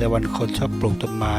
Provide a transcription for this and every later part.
ครับผมนายตะวันคนชอบปลูกต้นไม้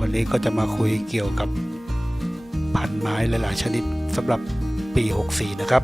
วันนี้ก็จะมาคุยเกี่ยวกับพันธุ์ไม้หลายๆ ชนิดสำหรับปี 64 นะครับ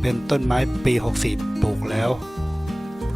เป็นต้นไม้ปี 64 ปลูกแล้ว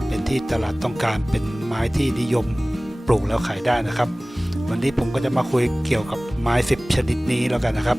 เป็นที่ตลาดต้องการเป็นไม้ที่นิยมปลูกแล้วขายได้นะครับ วันนี้ผมก็จะมาคุยเกี่ยวกับไม้ 10 ชนิดนี้แล้วกันนะครับ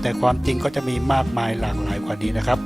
แต่ความจริงก็จะมีมากมายหลากหลายกว่านี้นะครับ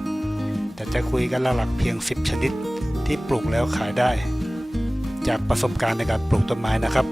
แต่จะคุยกันหลักๆเพียง 10 ชนิดที่ปลูกแล้วขายได้ จากประสบการณ์ในการปลูกต้นไม้นะครับ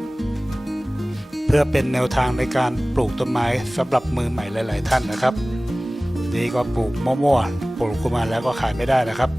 เพื่อเป็นแนวทางในการปลูกต้นไม้สำหรับมือใหม่หลาย ๆ ท่านนะครับ นี่ก็ปลูกมั่วๆปลูกขึ้นมาแล้วก็ขายไม่ได้นะครับ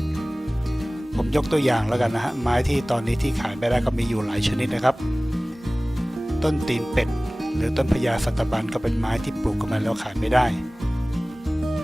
ผมยกตัวอย่างแล้วกันนะฮะไม้ที่ตอนนี้ที่ขายไม่ได้ก็มีอยู่หลายชนิดนะครับ ต้นตีนเป็ด หรือต้นพญาสัตบันก็เป็นไม้ที่ปลูกกันมาแล้วขายไม่ได้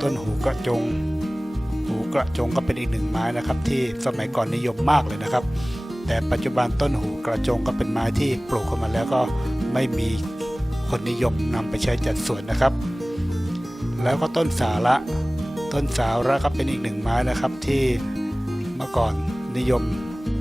ต้นหูกระจงหูกระจงก็เป็นอีกหนึ่งไม้นะครับ ที่สมัยก่อนนิยมมากเลยนะครับ แต่ปัจจุบันต้นหูกระจงก็เป็นไม้ที่ปลูกขึ้นมาแล้วก็ไม่มีคนนิยมนำไปใช้จัดสวนนะครับ แล้วก็ต้นสาระต้นสาระก็เป็นอีกหนึ่งไม้นะครับที่เมื่อก่อนนิยม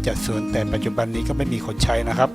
จัดสวนแต่ปัจจุบันนี้ก็ไม่มีคนใช้นะครับ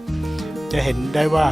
จะเห็นได้ว่า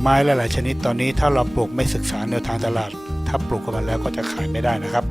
ไม้หลาย ๆ ชนิดตอนนี้ถ้าเราปลูกไม่ศึกษาแนวทางตลาด ถ้าปลูกกันมาแล้วก็จะขายไม่ได้นะครับ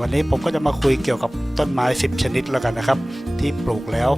วันนี้ผมก็จะมาคุยเกี่ยวกับต้นไม้ 10 ชนิดแล้วกันนะครับ ที่ปลูกแล้ว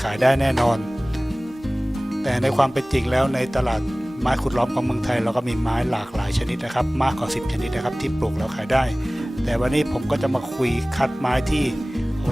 ขายได้แน่นอน แต่ในความเป็นจริงแล้วในตลาดไม้ขุดล้อมของเมืองไทย เราก็มีไม้หลากหลายชนิดนะครับ มากกว่า 10 ชนิดนะครับ ที่ปลูกแล้วขายได้ แต่วันนี้ผมก็จะมาคุยคัดไม้ที่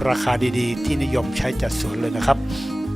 ราคาดีๆ ที่นิยมใช้จัดสวนเลยนะครับ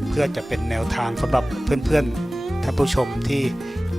เพื่อจะเป็นแนวทางสำหรับเพื่อนๆท่านผู้ชมที่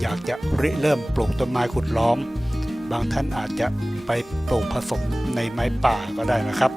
อยากจะริเริ่มปลูกต้นไม้ขุดล้อม บางท่านอาจจะไปปลูกผสม ในไม้ป่าก็ได้นะครับ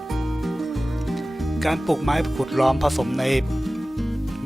การปลูกไม้ขุดล้อมผสมใน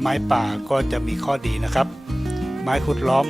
ไม้ป่าก็จะมีข้อดีนะครับ ไม้ขุดล้อม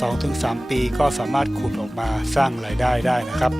2-3 ปีก็สามารถขุดออกมาสร้างรายได้ได้นะครับ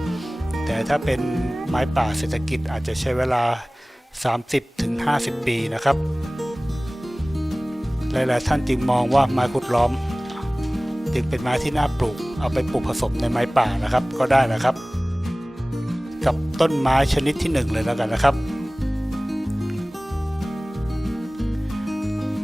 แต่ถ้าเป็นไม้ป่าเศรษฐกิจอาจจะใช้เวลา 30-50 ปีนะครับ หลายๆท่านจึงมองว่าไม้ขุดล้อม จึงเป็นไม้ที่น่าปลูกเอาไปปลูกผสมในไม้ป่านะครับก็ได้นะครับ กับต้นไม้ชนิดที่หนึ่งเลยแล้วกันนะครับ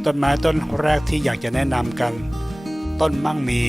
ต้นไม้ต้นแรกที่อยากจะแนะนำกัน ต้นมั่งมี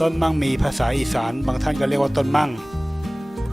ต้นมั่งมีภาษาอีสาน บางท่านก็เรียกว่าต้นมั่ง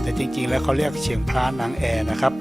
แต่จริงๆ แล้วเขาเรียกเฉียงพลานางแอนะครับ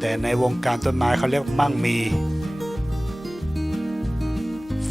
แต่ในวงการต้นไม้เขาเรียกมั่งมี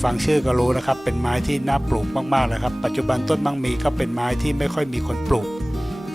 ฟังชื่อก็รู้นะครับ เป็นไม้ที่น่าปลูกมากๆนะครับ ปัจจุบันต้นมังมีก็เป็นไม้ที่ไม่ค่อยมีคนปลูก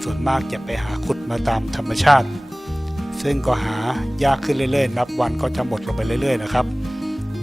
ส่วนมากจะไปหาขุดมาตามธรรมชาติ ซึ่งก็หายากขึ้นเรื่อยๆ นับวันก็จะหมดลงไปเรื่อยๆนะครับ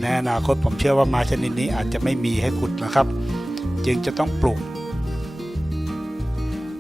ในอนาคตผมเชื่อว่าไม้ชนิดนี้อาจจะไม่มีให้ขุดนะครับ จึงจะต้องปลูก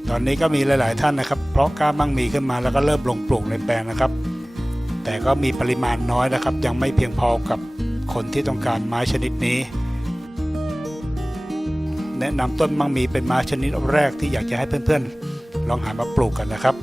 ตอนนี้ก็มีหลาย ๆ ท่านนะครับ เพราะกล้ามั่งมีขึ้นมาแล้วก็เริ่มลงปลูกในแปลงนะครับ แต่ก็มีปริมาณน้อยนะครับ ยังไม่เพียงพอกับคนที่ต้องการไม้ชนิดนี้ แนะนำต้นมังมีเป็นไม้ชนิดแรกที่อยากจะให้เพื่อน ๆ ลองหามาปลูกกันนะครับ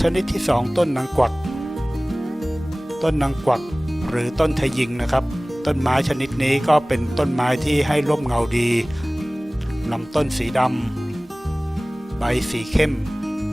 ชนิดที่ 2 ต้นนางกวัก ต้นนางกวักหรือต้นทะยิงนะครับ ต้นไม้ชนิดนี้ก็เป็นต้นไม้ที่ให้ร่มเงาดีลำต้นสีดำใบสีเข้ม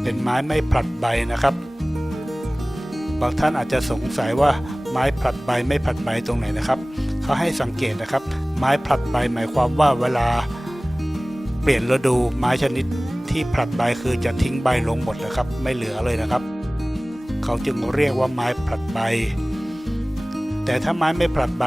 เป็นไม้ไม่ผลัดใบนะครับ บางท่านอาจจะสงสัยว่าไม้ผลัดใบไม่ผลัดใบตรงไหนนะครับเขาให้สังเกตนะครับ ไม้ผลัดใบหมายความว่าเวลาเปลี่ยนฤดูไม้ชนิด ที่ผลัดใบคือจะทิ้งใบลงหมดเลยครับ ไม่เหลือเลยนะครับ เขาจึงเรียกว่าไม้ผลัดใบ แต่ถ้าไม้ไม่ผลัดใบ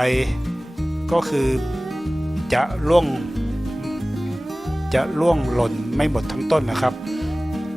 ก็คือจะร่วง จะร่วงหล่นไม่หมดทั้งต้นนะครับ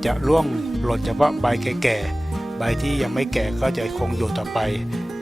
จะร่วงหล่นเฉพาะใบแก่ๆใบที่ยังไม่แก่ก็จะคงอยู่ต่อไป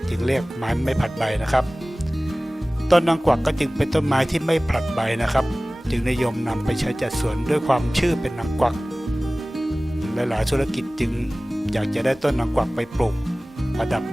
จึงเรียกไม้ไม่ผลัดใบนะครับ ต้นนางกวักก็จึงเป็นต้นไม้ที่ไม่ผลัดใบนะครับ จึงนิยมนำไปใช้จัดสวนด้วยความชื่อเป็นนางกวัก หลายๆธุรกิจจึงอยากจะได้ต้นนางกวักไปปลูกประดับ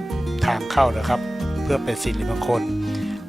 ทางเข้านะครับ เพื่อเป็นสิริมงคล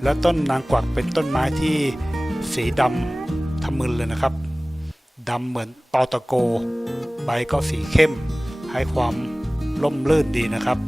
และต้นนางกวักเป็นต้นไม้ที่สีดำทะมึนเลยนะครับดำเหมือนตอตะโก ใบก็สีเข้ม ให้ความร่มรื่นดีนะครับ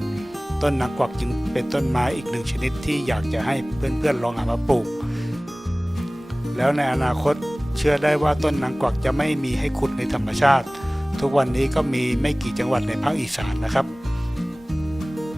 ต้นนางกวักจึงเป็นต้นไม้อีกหนึ่งชนิดที่อยากจะให้เพื่อนๆลองหามาปลูก แล้วในอนาคตเชื่อได้ว่าต้นนางกวักจะไม่มีให้ขุดในธรรมชาติ ทุกวันนี้ก็มีไม่กี่จังหวัดในภาคอีสานนะครับ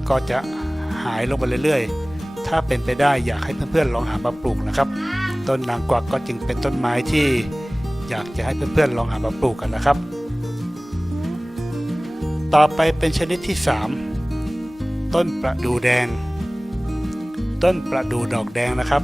ก็จะหายลงไปเรื่อยๆ ถ้าเป็นไปได้อยากให้เพื่อนๆลองหามาปลูกนะครับ ต้นนางกวักก็จึงเป็นต้นไม้ที่อยากจะให้เพื่อนๆลองหามาปลูกกันนะครับ ต่อไปเป็นชนิดที่ 3 ต้นประดูแดง ต้นประดูดอกแดงนะครับ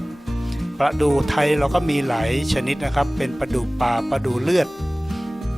ประดูไทยเราก็มีหลายชนิดนะครับ เป็นประดูป่าประดูเลือด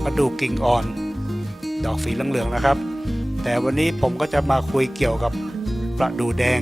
ประดูกิ่งอ่อน ดอกสีเหลืองๆนะครับ แต่วันนี้ผมก็จะมาคุยเกี่ยวกับประดูแดง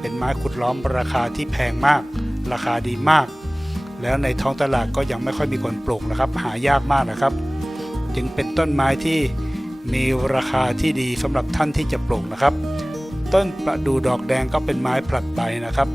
เป็นไม้ขุดล้อมราคาที่แพงมาก ราคาดีมาก แล้วในท้องตลาดก็ยังไม่ค่อยมีคนปลูกนะครับ หายากมากนะครับ จึงเป็นต้นไม้ที่มีราคาที่ดีสำหรับท่านที่จะปลูกนะครับ ต้นประดูดอกแดงก็เป็นไม้ผลัดใบนะครับ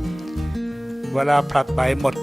เวลาผลัดใบหมด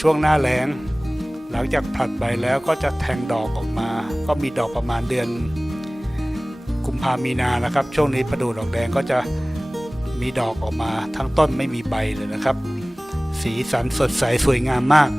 ช่วงหน้าแล้ง หลังจากผลัดใบแล้วก็จะแทงดอกออกมา ก็มีดอกประมาณเดือน กุมภามีนานะครับ ช่วงนี้ประดูดอกแดงก็จะมีดอกออกมาทั้งต้นไม่มีใบเลยนะครับ สีสันสดใสสวยงามมาก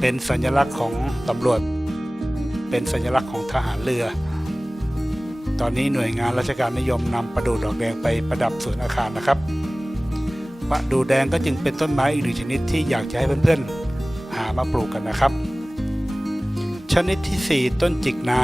เป็นสัญลักษณ์ของตำรวจ เป็นสัญลักษณ์ของทหารเรือ ตอนนี้หน่วยงานราชการนิยมนำประดูดอกแดงไปประดับสวนอาคารนะครับ ปะดูแดงก็จึงเป็นต้นไม้อีกหนึ่งชนิดที่อยากจะให้เพื่อนๆ หามาปลูกกันนะครับ ชนิดที่ 4 ต้นจิกนา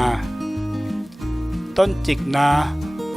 ต้นจิกนา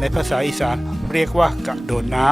ในภาษาอีสานเรียกว่ากระโดดน้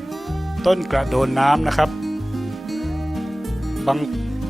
ำต้นกระโดดน้ำนะครับ บาง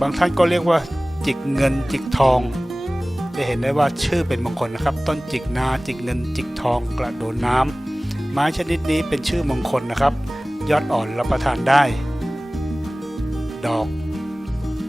บางท่านก็เรียกว่าจิกเงินจิกทอง จะเห็นได้ว่าชื่อเป็นมงคลนะครับ ต้นจิกนาจิกเงินจิกทองกระโดดน้ำไม้ชนิดนี้เป็นชื่อมงคลนะครับ ยอดอ่อนรับประทานได้ ดอก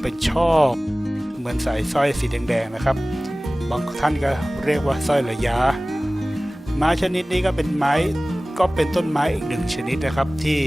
เป็นช่อเหมือนสายสร้อยสีแดงๆนะครับ บางท่านก็เรียกว่าสร้อยระยะ ไม้ชนิดนี้ก็เป็นไม้ก็เป็นต้นไม้อีกหนึ่งชนิดนะครับ ที่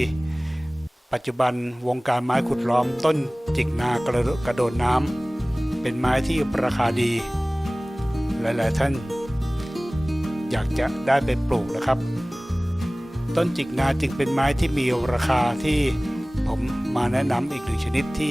ปัจจุบันวงการไม้ขุดล้อมต้นจิกนากระกระโดดน้ำเป็นไม้ที่ราคาดี หลายๆท่าน อยากจะได้ไปปลูกนะครับ ต้นจิกนาจึงเป็นไม้ที่มีราคาที่ผมมาแนะนำอีกหนึ่งชนิดที่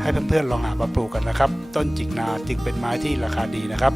ให้เพื่อนๆลองหามาปลูกกันนะครับ ต้นจิกนาจึงเป็นไม้ที่ราคาดีนะครับ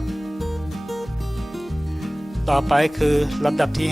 ต่อไปคือลำดับที่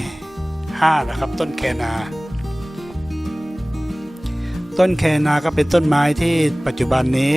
5 นะครับ ต้นแคนา ต้นแคนาก็เป็นต้นไม้ที่ปัจจุบันนี้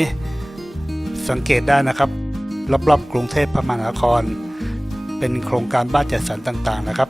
สังเกตได้นะครับรอบๆกรุงเทพพระมหานคร เป็นโครงการบ้านจัดสรรต่างๆนะครับ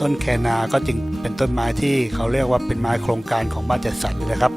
ต้นแคนาก็จึงเป็นต้นไม้ที่เขาเรียกว่าเป็นไม้โครงการของบ้านจัดสรรเลยนะครับ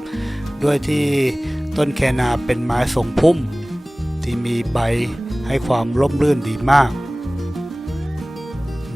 ด้วยที่ต้นแคนาเป็นไม้ทรงพุ่ม ที่มีใบให้ความร่มรื่นดีมาก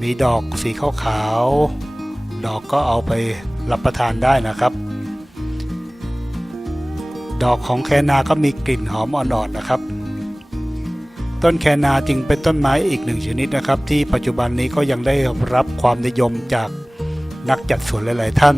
มีดอกสีขาวๆดอกก็เอาไปรับประทานได้นะครับ ดอกของแคนาก็มีกลิ่นหอมอ่อนๆนะครับ ต้นแคนาจึงเป็นต้นไม้อีกหนึ่งชนิดนะครับ ที่ปัจจุบันนี้ก็ยังได้รับความนิยมจากนักจัดสวนหลาย ๆ ท่าน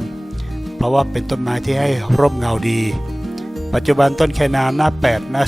เพราะว่าเป็นต้นไม้ที่ให้ร่มเงาดี ปัจจุบันต้นแคนาหน้า 8 หน้า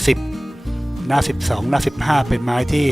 10 หน้า 12 หน้า 15 เป็นไม้ที่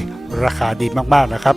ราคาดีมาก ๆ นะครับ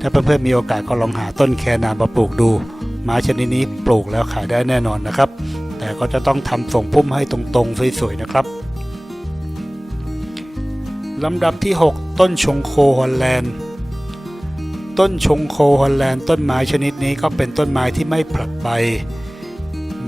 ถ้าเพื่อนๆมีโอกาสก็ลองหาต้นแคนามาปลูกดู ไม้ชนิดนี้ปลูกแล้วขายได้แน่นอนนะครับ แต่ก็จะต้องทำส่งพุ่มให้ตรง ๆ สวย ๆ นะครับ ลำดับที่ 6 ต้นชงโคฮอลแลนด์ ต้นชงโคฮอลแลนด์ต้นไม้ชนิดนี้ก็เป็นต้นไม้ที่ไม่ผลัดใบ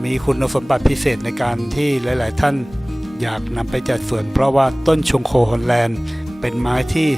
มีคุณสมบัติพิเศษในการที่หลาย ๆ ท่านอยากนำไปจัดสวน เพราะว่าต้นชงโคฮอลแลนด์เป็นไม้ที่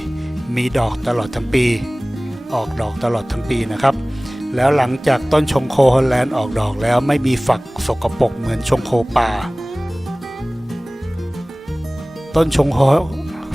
มีดอกตลอดทั้งปี ออกดอกตลอดทั้งปีนะครับ แล้วหลังจากต้นชงโคฮอลแลนด์ออกดอกแล้วไม่มีฝักสกปรกเหมือนชงโคป่า ต้นชงโค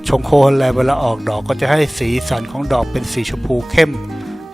ชงโคฮอลแลนด์เวลาออกดอกก็จะให้สีสันของดอกเป็นสีชมพูเข้ม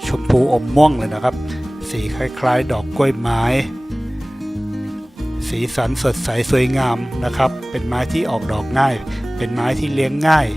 ชมพูอมม่วงเลยนะครับ สีคล้ายๆ ดอกกล้วยไม้ สีสันสดใสสวยงามนะครับ เป็นไม้ที่ออกดอกง่าย เป็นไม้ที่เลี้ยงง่าย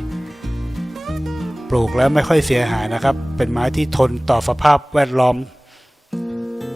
ปลูกแล้วไม่ค่อยเสียหายนะครับ เป็นไม้ที่ทนต่อสภาพแวดล้อม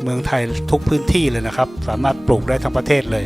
เมืองไทยทุกพื้นที่เลยนะครับ สามารถปลูกได้ทั้งประเทศเลย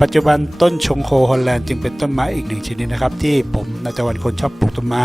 ปัจจุบันต้นชงโคฮอลแลนด์จึงเป็นต้นไม้อีกหนึ่งชนิดนะครับ ที่ผมนายตะวันคนชอบปลูกต้นไม้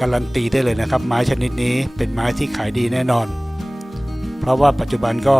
การันตีได้เลยนะครับ ไม้ชนิดนี้เป็นไม้ที่ขายดีแน่นอน เพราะว่าปัจจุบันก็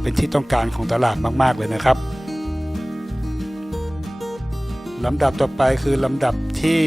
เป็นที่ต้องการของตลาดมาก ๆ เลยนะครับลำดับต่อไปคือลำดับที่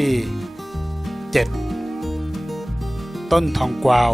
7 ต้นทองกวาว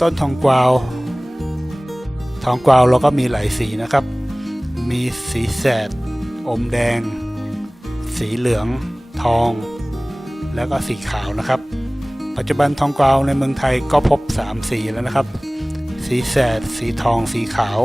ต้นทองกวาว ทองกวาวเราก็มีหลายสีนะครับ มีสีแสด อมแดง สีเหลือง ทอง แล้วก็สีขาวนะครับ ปัจจุบันทองกวาวในเมืองไทยก็พบ 3 สีแล้วนะครับ สีแสด สีทอง สีขาว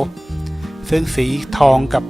ซึ่งสีทองกับ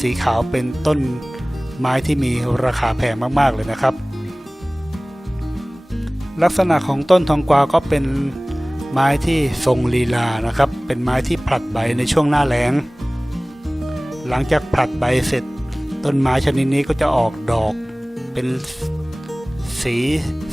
สีขาวเป็นต้นไม้ที่มีราคาแพงมาก ๆ เลยนะครับ ลักษณะของต้นทองกวาวก็เป็นไม้ที่ทรงลีลานะครับ เป็นไม้ที่ผลัดใบในช่วงหน้าแล้ง หลังจากผลัดใบเสร็จ ต้นไม้ชนิดนี้ก็จะออกดอกเป็นสี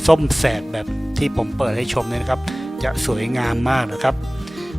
ส้มแสดแบบที่ผมเปิดให้ชมเนี่ยนะครับ จะสวยงามมากนะครับ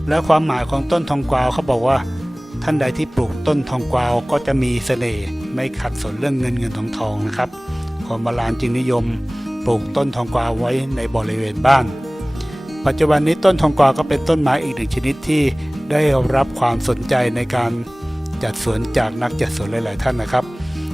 แล้วความหมายของต้นทองกวาวเขาบอกว่า ท่านใดที่ปลูกต้นทองกวาวก็จะมีเสน่ห์ไม่ขัดสนเรื่องเงินเงินทองทองนะครับคนโบราณจึงนิยมปลูกต้นทองกวาวไว้ในบริเวณบ้าน ปัจจุบันนี้ต้นทองกวาวก็เป็นต้นไม้อีกหนึ่งชนิดที่ได้รับความสนใจในการ จัดสวนจากนักจัดสวนหลาย ๆ ท่านนะครับ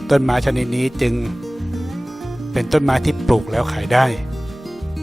ต้นไม้ชนิดนี้จึงเป็นต้นไม้ที่ปลูกแล้วขายได้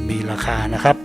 มีราคานะครับ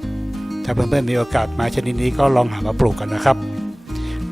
ถ้าเพื่อน ๆ มีโอกาสไม้ชนิดนี้ก็ลองหามาปลูกกันนะครับ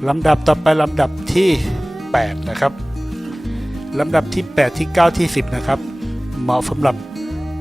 ลำดับต่อไปลำดับที่ 8 นะครับลำดับที่ 8 ที่ 9 ที่ 10 นะครับ เหมาะสำหรับ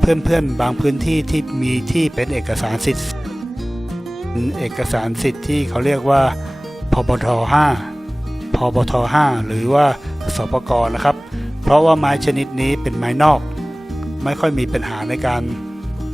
เพื่อน ๆ บางพื้นที่ที่มีที่เป็นเอกสารสิทธิ์เอกสารสิทธิ์ที่เขาเรียกว่าพบท5 พบท5หรือว่าสปกนะครับ เพราะว่าไม้ชนิดนี้เป็นไม้นอก ไม่ค่อยมีปัญหาในการ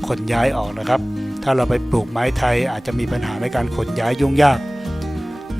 ขนย้ายออกนะครับ ถ้าเราไปปลูกไม้ไทยอาจจะมีปัญหาในการขนย้ายยุ่งยาก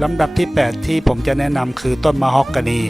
ลำดับที่ 8 ที่ผมจะแนะนำคือต้นมะฮอกกานี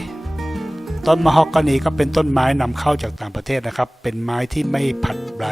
ต้นมะฮอกกานีก็เป็นต้นไม้นำเข้าจากต่างประเทศนะครับ เป็นไม้ที่ไม่ผลัดใบ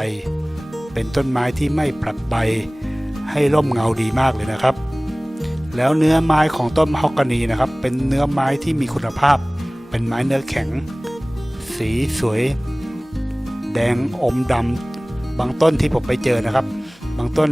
เป็นต้นไม้ที่ไม่ผลัดใบ ให้ร่มเงาดีมากเลยนะครับ แล้วเนื้อไม้ของต้นมะฮอกกานีนะครับ เป็นเนื้อไม้ที่มีคุณภาพ เป็นไม้เนื้อแข็ง สีสวย แดงอมดำบางต้นที่ผมไปเจอนะครับ บางต้น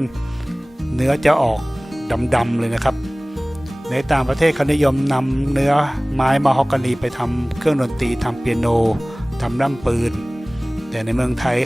เนื้อจะออกดำๆเลยนะครับ ในต่างประเทศเขานิยมนำเนื้อไม้มาฮอกกานีไปทำเครื่องดนตรีทำเปียโนทำล่ำปืน แต่ในเมืองไทย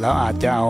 เราอาจจะเอา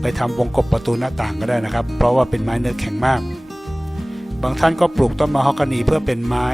ไปทำวงกบประตูหน้าต่างก็ได้นะครับ เพราะว่าเป็นไม้เนื้อแข็งมาก บางท่านก็ปลูกต้นมาฮอกกานีเพื่อเป็นไม้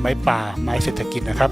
ไม้ป่าไม้เศรษฐกิจนะครับ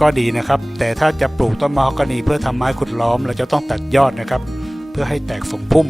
ก็ดีนะครับ แต่ถ้าจะปลูกต้นมาฮอกกานีเพื่อทำไม้ขุดล้อมเราจะต้องตัดยอดนะครับ เพื่อให้แตกสมพุ่ม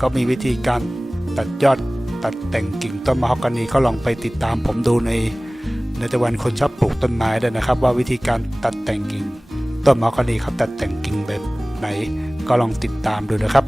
ก็มีวิธีการตัดยอดตัดแต่งกิ่งต้นมะฮอกกานีก็ลองไปติดตามผมดูในในตะวันคนชอบปลูกต้นไม้ได้วยนะครับ ว่าวิธีการตัดแต่งกิ่ง ต้นมะฮอกกานีเขาตัดแต่งกิ่งแบบไหน ก็ลองติดตามดูนะครับ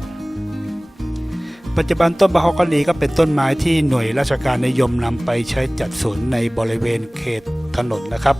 ปัจจุบันต้นมะฮอกกานีก็เป็นต้นไม้ที่หน่วยราชการนิยมนำไปใช้จัดสวนในบริเวณเขตถนนนะครับ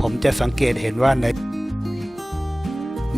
ผมจะสังเกตเห็นว่าใน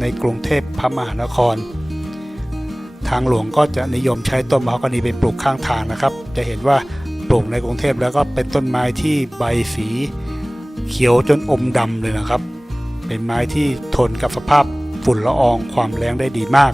ในกรุงเทพพระมหานคร ทางหลวงก็จะนิยมใช้ต้นมะฮอกกานีไปปลูกข้างทางนะครับ จะเห็นว่าปลูกในกรุงเทพแล้วก็เป็นต้นไม้ที่ใบสีเขียวจนอมดำเลยนะครับ เป็นไม้ที่ทนกับสภาพฝุ่นละอองความแรงได้ดีมาก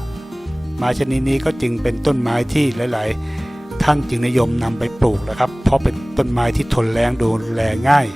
ไม้ชนิดนี้ก็จึงเป็นต้นไม้ที่หลาย ๆ ท่านจึงนิยมนำไปปลูกนะครับ เพราะเป็นต้นไม้ที่ทนแรงดูแลง่าย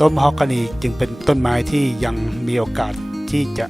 ต้นมะฮอกกานีจึงเป็นต้นไม้ที่ยังมีโอกาสที่จะ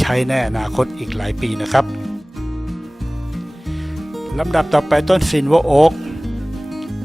ใช้ในอนาคตอีกหลายปีนะครับลำดับต่อไปต้นซินวโอ๊ก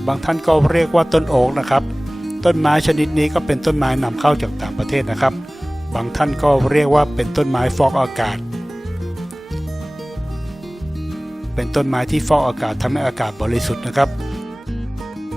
บางท่านก็เรียกว่าต้นโอ๊กนะครับ ต้นไม้ชนิดนี้ก็เป็นต้นไม้นำเข้าจากต่างประเทศนะครับ บางท่านก็เรียกว่าเป็นต้นไม้ฟอกอากาศ เป็นต้นไม้ที่ฟอกอากาศทำให้อากาศบริสุทธิ์นะครับ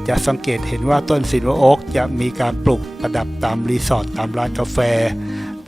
จะสังเกตเห็นว่าต้นซินเวอร์โอ๊กจะมีการปลูกประดับตามรีสอร์ทตามร้านกาแฟ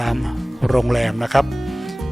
ตามโรงแรมนะครับ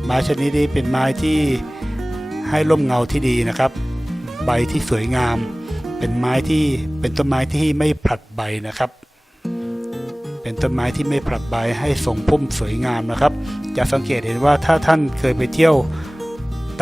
ไม้ชนิดนี้เป็นไม้ที่ให้ร่มเงาที่ดีนะครับ ใบที่สวยงาม เป็นไม้ที่เป็นต้นไม้ที่ไม่ผลัดใบนะครับเป็นต้นไม้ที่ไม่ผลัดใบให้ส่งพุ่มสวยงามนะครับ จะสังเกตเห็นว่าถ้าท่านเคยไปเที่ยว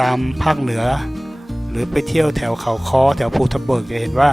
ตามภาคเหนือ หรือไปเที่ยวแถวเขาคอแถวภูทับเบิกจะเห็นว่า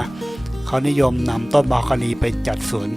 เขานิยมนำต้นบาคานีไปจัดสวน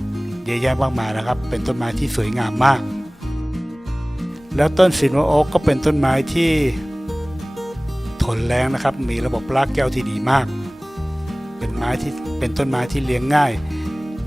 เยอะแยะมากมายนะครับ เป็นต้นไม้ที่สวยงามมาก แล้วต้นสินวโอ๊กก็เป็นต้นไม้ที่ทนแรงนะครับ มีระบบรากแก้วที่ดีมาก เป็นไม้ที่เป็นต้นไม้ที่เลี้ยงง่าย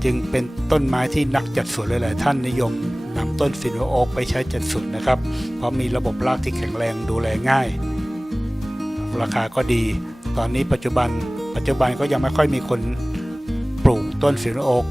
จึงเป็นต้นไม้ที่นักจัดสวนหลาย ๆ ท่านนิยมนำต้นสินวโอ๊กไปใช้จัดสวนนะครับ เพราะมีระบบรากที่แข็งแรงดูแลง่าย ราคาก็ดี ตอนนี้ปัจจุบัน ปัจจุบันก็ยังไม่ค่อยมีคนปลูกต้นสิงโอก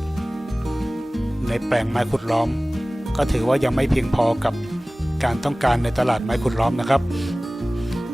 ในแปลงไม้ขุดล้อม ก็ถือว่ายังไม่เพียงพอกับการต้องการในตลาดไม้ขุดล้อมนะครับ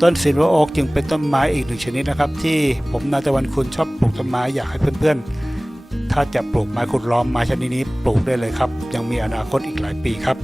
ต้นซิลเวอร์โอกจึงเป็นต้นไม้อีกหนึ่งชนิดนะครับ ที่ผมนาตะวันคุณชอบปลูกต้นไม้อยากให้เพื่อนๆ ถ้าจะปลูกไม้ขุดล้อมไม้ชนิดนี้ปลูกได้เลยครับ ยังมีอนาคตอีกหลายปีครับ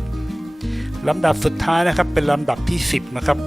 ลำดับสุดท้ายนะครับเป็นลำดับที่ 10 นะครับ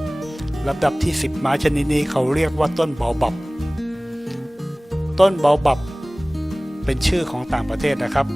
ลำดับที่ 10 ไม้ชนิดนี้เขาเรียกว่าต้นบอบับ ต้นบอบับ เป็นชื่อของต่างประเทศนะครับ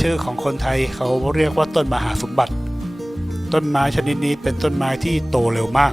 ชื่อของคนไทยเขาเรียกว่าต้นมหาสมบัติ ต้นไม้ชนิดนี้เป็นต้นไม้ที่โตเร็วมาก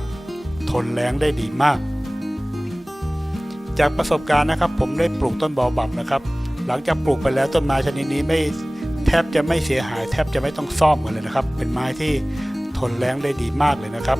ทนแรงได้ดีมาก จากประสบการณ์นะครับ ผมได้ปลูกต้นบอบับนะครับ หลังจากปลูกไปแล้วต้นไม้ชนิดนี้ไม่แทบจะไม่เสียหาย แทบจะไม่ต้องซ่อมกันเลยนะครับ เป็นไม้ที่ทนแรงได้ดีมากเลยนะครับ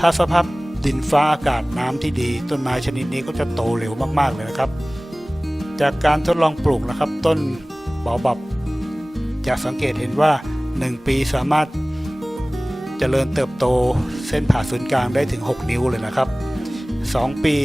ถ้าสภาพดินฟ้าอากาศน้ำที่ดี ต้นไม้ชนิดนี้ก็จะโตเร็วมากๆเลยนะครับ จากการทดลองปลูกนะครับ ต้นบอบับจะสังเกตเห็นว่า 1 ปีสามารถเจริญเติบโตเส้นผ่าศูนย์กลางได้ถึง 6 นิ้วเลยนะครับ 2 ปี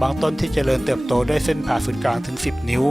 บางต้นที่เจริญเติบโตได้เส้นผ่าศูนย์กลางถึง 10 นิ้ว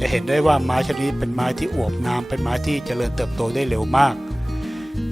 จะเห็นได้ว่าไม้ชนิดนี้เป็นไม้ที่อวบน้ำเป็นไม้ที่เจริญเติบโตได้เร็วมาก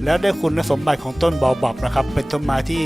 แล้วได้คุณสมบัติของต้นบอบับนะครับ เป็นต้นไม้ที่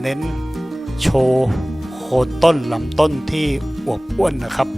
เน้นโชว์โคนต้นลำต้นที่อวบอ้วนนะครับ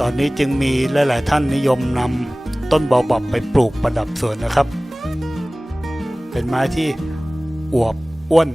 ตอนนี้จึงมีหลาย ๆ ท่านนิยมนำต้นบอบับไปปลูกประดับสวนนะครับ เป็นไม้ที่อวบอ้วน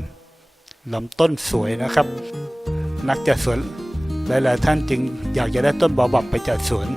ลำต้นสวยนะครับ นักจัดสวนหลาย ๆ ท่านจึงอยากจะได้ต้นบอบับไปจัดสวน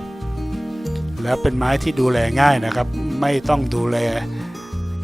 แล้วเป็นไม้ที่ดูแลง่ายนะครับ ไม่ต้องดูแล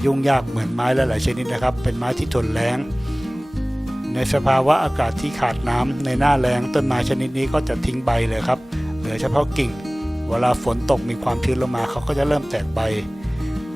ยุ่งยากเหมือนไม้หลายๆชนิดนะครับ เป็นไม้ที่ทนแล้ง ในสภาวะอากาศที่ขาดน้ำในหน้าแล้งต้นไม้ชนิดนี้ก็จะทิ้งใบเลยครับเหลือเฉพาะกิ่ง เวลาฝนตกมีความชื้นลงมาเขาก็จะเริ่มแตกใบ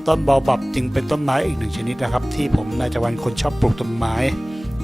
ต้นบอบับจึงเป็นต้นไม้อีกหนึ่งชนิดนะครับ ที่ผมนายจวันคนชอบปลูกต้นไม้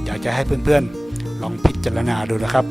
อยากจะให้เพื่อนๆ ลองพิจารณาดูนะครับ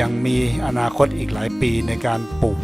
ยังมีอนาคตอีกหลายปีในการปลูก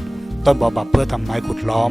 ต้นบอบับเพื่อทำไม้ขุดล้อม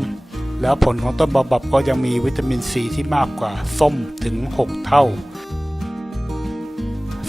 แล้วผลของต้นบอบับก็ยังมีวิตามินซีที่มากกว่าส้มถึง 6 เท่า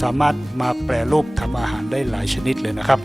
สามารถมาแปรรูปทำอาหารได้หลายชนิดเลยนะครับ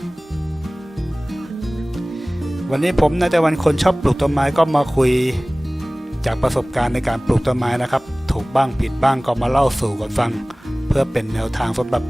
วันนี้ผมนายแต่วันคนชอบปลูกต้นไม้ก็มาคุยจากประสบการณ์ในการปลูกต้นไม้นะครับ ถูกบ้างผิดบ้างก็มาเล่าสู่กันฟัง เพื่อเป็นแนวทางสำหรับ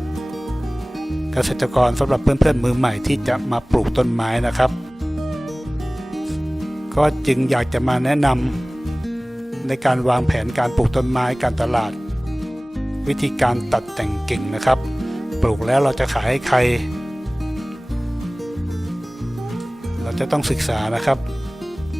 เกษตรกรสำหรับเพื่อนๆมือใหม่ที่จะมาปลูกต้นไม้นะครับ ก็จึงอยากจะมาแนะนำในการวางแผนการปลูกต้นไม้การตลาด วิธีการตัดแต่งกิ่งนะครับ ปลูกแล้วเราจะขายให้ใคร เราจะต้องศึกษานะครับ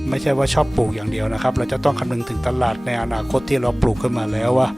ไม่ใช่ว่าชอบปลูกอย่างเดียวนะครับ เราจะต้องคำนึงถึงตลาดในอนาคตที่เราปลูกขึ้นมาแล้วว่า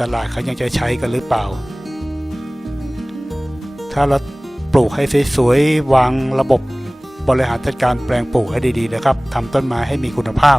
ตลาดเขายังจะใช้กันหรือเปล่า ถ้าเราปลูกให้สวยๆวางระบบ บริหารจัดการแปลงปลูกให้ดีๆนะครับทำต้นไม้ให้มีคุณภาพ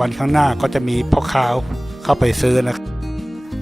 วันข้างหน้าก็จะมีพ่อค้าเข้าไปซื้อนะครับ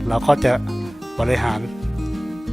เราก็จะบริหาร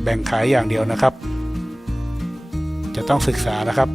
แบ่งขายอย่างเดียวนะครับ จะต้องศึกษานะครับ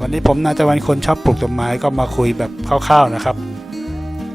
วันนี้ผมนายตะวันคนชอบปลูกต้นไม้ก็มาคุยแบบคร่าวๆนะครับ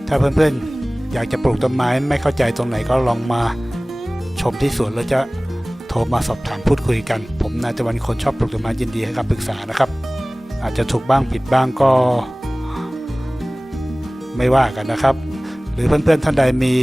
ถ้าเพื่อนๆอยากจะปลูกต้นไม้ไม่เข้าใจตรงไหนก็ลองมาชมที่สวนแล้วจะ โทรมาสอบถามพูดคุยกัน ผมนายตะวันคนชอบปลูกต้นไม้ยินดีให้คำปรึกษานะครับ อาจจะถูกบ้างผิดบ้างก็ ไม่ว่ากันนะครับ หรือเพื่อนๆท่านใดมี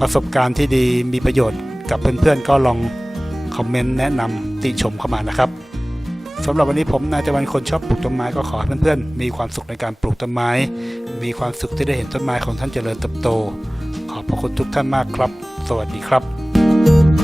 ประสบการณ์ที่ดีมีประโยชน์กับเพื่อนๆก็ลองคอมเมนต์แนะนำติชมเข้ามานะครับสำหรับวันนี้ผมนายตะวันคนชอบปลูกต้นไม้ก็ขอให้เพื่อนๆมีความสุขในการปลูกต้นไม้ มีความสุขที่ได้เห็นต้นไม้ของท่านเจริญเติบโต ขอบพระคุณทุกท่านมากครับ สวัสดีครับ